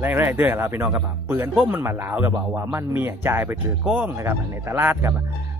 แรกๆเดือนเราพี่น้องกับว่าเปื่อนพวกมันมาหลาวกับว่ามันเมียจ่ายไปถือกล้องนะครับในตลาดกับ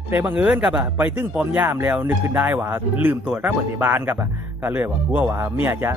แต่บังเอิญกับไปตึ้งปอมยามแล้วนึกขึ้นได้ว่าลืมตัวรับปฏิบาลกับก็เลยว่ากลัวว่าเมียจะ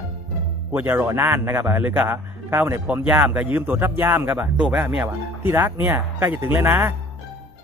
กลัวจะรอนานนะครับเลยก็เข้าในปอมยามก็ยืมตัวรับยามครับตัวไปเมียว่าที่รักเนี่ยใกล้จะถึงแล้วนะ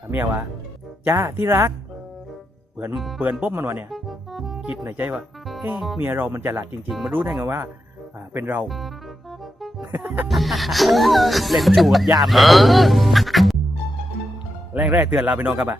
เมียว่าจ้าที่รักเปื่อนเปื่อนปุ๊บมันว่าเนี่ยคิดในใจว่าเอ๊ะเมียเรามันจะหลาดจริง ๆมารู้ได้ไงว่าเป็นเรา เล่นจูกับยามแรงแรกเตือนเราไปน้องกับอะ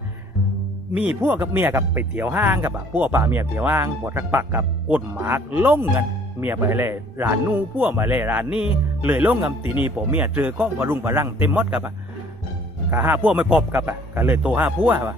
มีพวกกับเมียกับไปเที่ยวห้างกับอะพวกป่าเมียเที่ยวห้างบดรักปักกับกดหมากล่งกันเมียไปเลยร้านนู้พวกมาเลยร้านนี้เลยล่งกันตีนี้ผมเมียเจอก้องวารุงปะรังเต็มหมดกับอะกะห้าพวกไม่พบกับอะก็เลยโทรห้าพวกว่ะ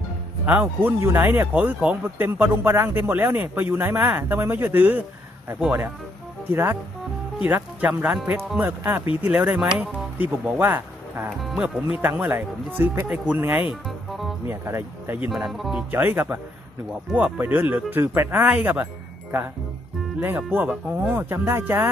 เอ้าคุณอยู่ไหนเนี่ยของของเต็มปะรุงปะรังเต็มหมดแล้วเนี่ยไปอยู่ไหนมาทำไมไม่ช่วยถือไอ้พวกเนี่ยที่รัก ที่รักจำร้านเพชรเมื่อ 5 ปีที่แล้วได้ไหมที่ผมบอกว่าเมื่อผมมีตังค์เมื่อไหร่ผมจะซื้อเพชรให้คุณไงเมียก็ได้ได้ยินมานั้นดีใจครับอะนึกว่าพวกไปเดินเหลือถือเป็ดอ้ายครับอะก็เล่นกับพวกแบบอ๋อจำได้จ้า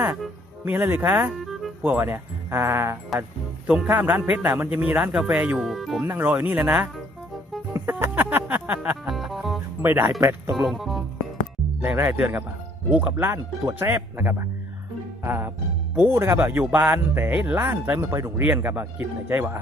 มีอะไรเลยคะพวกว่าเนี่ยอ่าตรงข้ามร้านเพชรน่ะมันจะมีร้านกาแฟอยู่ ผมนั่งรออยู่นี่แหล้วนะ ไม่ได้เป็ดตกลง แรงแรกเตือนครับอะหูกับล้านตรวจแซบนะครับอะ ปูนะครับอะอยู่บ้านแต่ล้านใจไม่ไปโรงเรียนครับอะคิดในใจว่า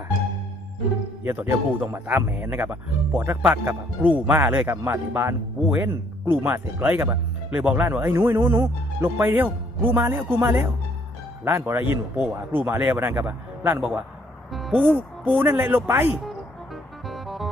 เดี๋ยวต่อเดียวครูต้องมาตามแหนนะครับอะปอดรักปักครับอะครูมาเลยครับมาที่บ้านครูเห็นครูมาเสร็จไกลครับอะเลยบอกล้านว่าไอ้หนูไอ้หนูหนูหลบไปเร็วครูมาแล้วครูมาแล้วล้านพอได้ยินว่าโป้ว่าครูมาแล้ววันนั้นครับล้านบอกว่าปูปูนั่นแหละหลบไป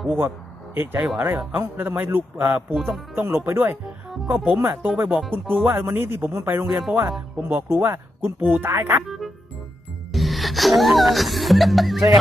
ปูก็ เอะใจว่าอะไรวะเอ้าแล้วทำไมลูกอ่าปูต้องต้องหลบไปด้วย ก็ผมอะโตไปบอกคุณครูว่าวันนี้ที่ผมไปโรงเรียนเพราะว่าผมบอกครูว่าคุณปู่ตายครับแซ่บ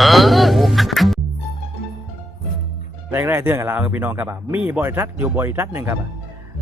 แรกๆเรื่องกับเราครับพี่น้องครับอะมีบริษัทอยู่บริษัทหนึ่งครับอะ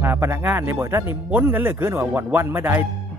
อ่าพนักงานในบริษัทนี่บ่นกันเหลยเกินว่าวันวันๆไม่ได้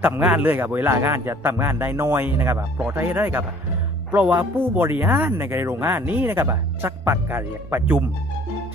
ทำงานเลยครับเวลางานจะทำงานได้น้อยนะครับอะปลอดภัยได้ครับอะ เพราะว่าผู้บริหารในโรงงานนี้นะครับอะสักปักกะเรียกประชุม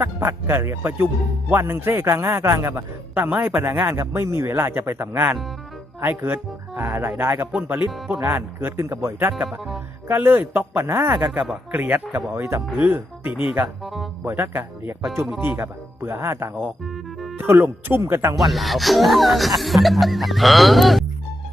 สักปักกะเรียกประชุม วันหนึ่งเซ่กลางงากลางครับอะแต่ไม่พนักงานครับไม่มีเวลาจะไปทำงานให้เกิดอ่ารายได้กับพ้นผลิตพ้นงานเกิดขึ้นกับบริษัทครับอะก็เลยตกปัญหากันครับว่าเกลียดกับไอ้ตำพือตีนี้ก็บริษัทก็เรียกประชุมอีกที่ครับอะเผื่อห้าต่างออกจะลงชุ่มกันตั้งวันหลาว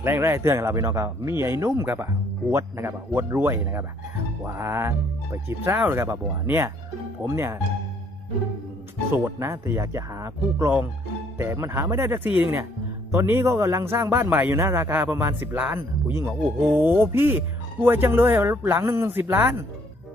แรงแรกเตือนกับเราไปน้องครับมีไอ้นุ่มครับอะอวดนะครับอะอวดรวยนะครับอะว่าไปจีบสาวเลยครับอะบอกว่าเนี่ยผมเนี่ยโสดนะ แต่อยากจะหาคู่ครอง แต่มันหาไม่ได้สักทีนึงเนี่ย ตอนนี้ก็กำลังสร้างบ้านใหม่อยู่นะ ราคาประมาณ 10 ล้าน ผู้หญิงบอกโอ้โห พี่รวยจังเลยหลังหนึ่งสิบล้าน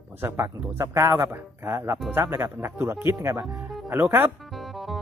พอสักปักโทรศัพท์ก้าวครับอะครับรับโทรศัพท์เลยครับนักธุรกิจนะครับอะฮัลโหลครับ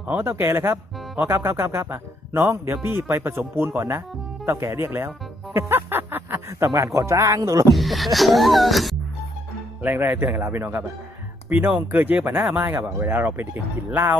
อ๋อเต้าแก่เลยครับอ๋อครับครับครับครับอะ น้องเดี๋ยวพี่ไปผสมปูนก่อนนะเต้าแก่เรียกแล้วทำงานก่อสร้างตกลงแรงๆเตือนกับเราพี่น้องครับพี่น้องเคยเจอปัญหาไหมครับเวลาเราไปกินเหล้า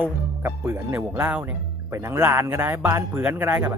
กับเปือนในวงเหล้าเนี่ยไปนั่งร้านก็ได้บ้านเผือนก็ได้ครับ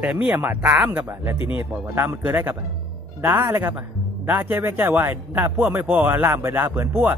แต่เมียมาตามครับและทีนี้บอกว่าตามมันเกิดได้ครับด่าเลยครับด่าใจแวกใจวายด่าพวกไม่พอล่ามไปด่าเผือนพวก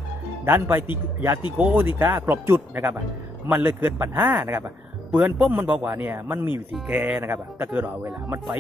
ดันไปติยาติโกติกากรอบจุดนะครับมันเลยเกิดปัญหานะครับ อะเปือนปุ๊บมันบอกว่าเนี่ยมันมีวิธีแก้นะครับถ้าเกิดว่าเวลามันไป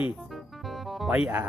ไปอ่า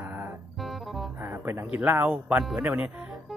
อ่าไปนั่งกินเหล้าบานเผือนในวันนี้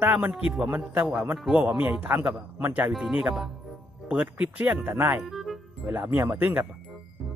ถ้ามันคิดว่ามันถ้าว่ามันกลัวว่าเมียอีตามกับมันใจวิธีนี้ครับเปิดคลิปเสียงแต่นายเวลาเมียมาตึ้งกับ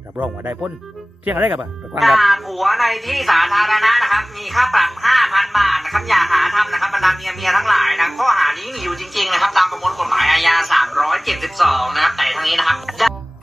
รับรองว่าได้พ้นเที่ยงอะไรกับไปฟังกัด่าผัวในที่สาธารณะนะครับ มีค่าปรับ 5,000 บาทนะครับอย่าหาทำนะครับบรรดาเมียเมียทั้งหลายนะข้อหานี้มีอยู่จริง ๆ นะครับ ตามประมวลกฎหมายอาญา 372 นะครับแต่ทั้งนี้นะครับ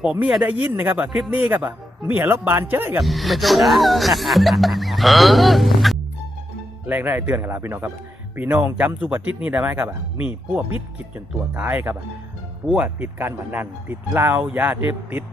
ผมเมียได้ยินนะครับคลิปนี้ครับเมียลบบานเจ้ยกับไม่โจดาแรงได้เตือนกันลาพี่น้องครับพี่น้องจำสุปฏิษนี่ได้ไหมครับมีพวกพิษกิจจนตัวตายครับพวกติดการบันนันติดเหล้ายาเสพติด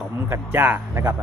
ตมกันจ้านะครับ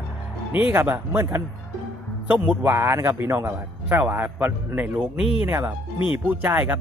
นี่ครับเมื่อกันสมมุติว่านะครับพี่น้องครับถ้าว่าในโลกนี้นะครับมีผู้ชายครับ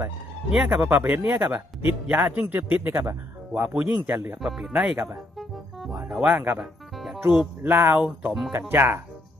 เนี่ยครับประเภทเนี้ยครับติดยาจึงจะติดนะครับว่าผู้หญิงจะเหลือประเภทไหนครับ ว่าระว่างครับอย่าจูบล้าตมกันจ้า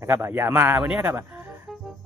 นะครับอย่ามาวันนี้ครับ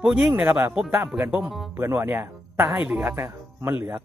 ผู้หญิงนะครับผมตามเพื่อนผมเพื่อนว่าเนี่ยถ้าให้เหลือกนะมันเหลือก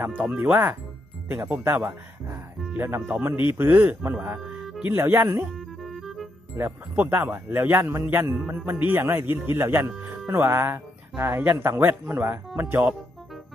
นำตอมดีว่าถึงกับผมตามว่าอ่าเหลือกนำตอมมันดีพื้อมันว่า กินแล้วยันนี่แล้วผมตามว่าแล้วยันมันยันมันมันดีอย่างไรกินกินแล้วยัน มันว่ายันตังเวทมันว่า มันจบ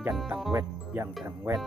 ยันตังเวทยันตังเวท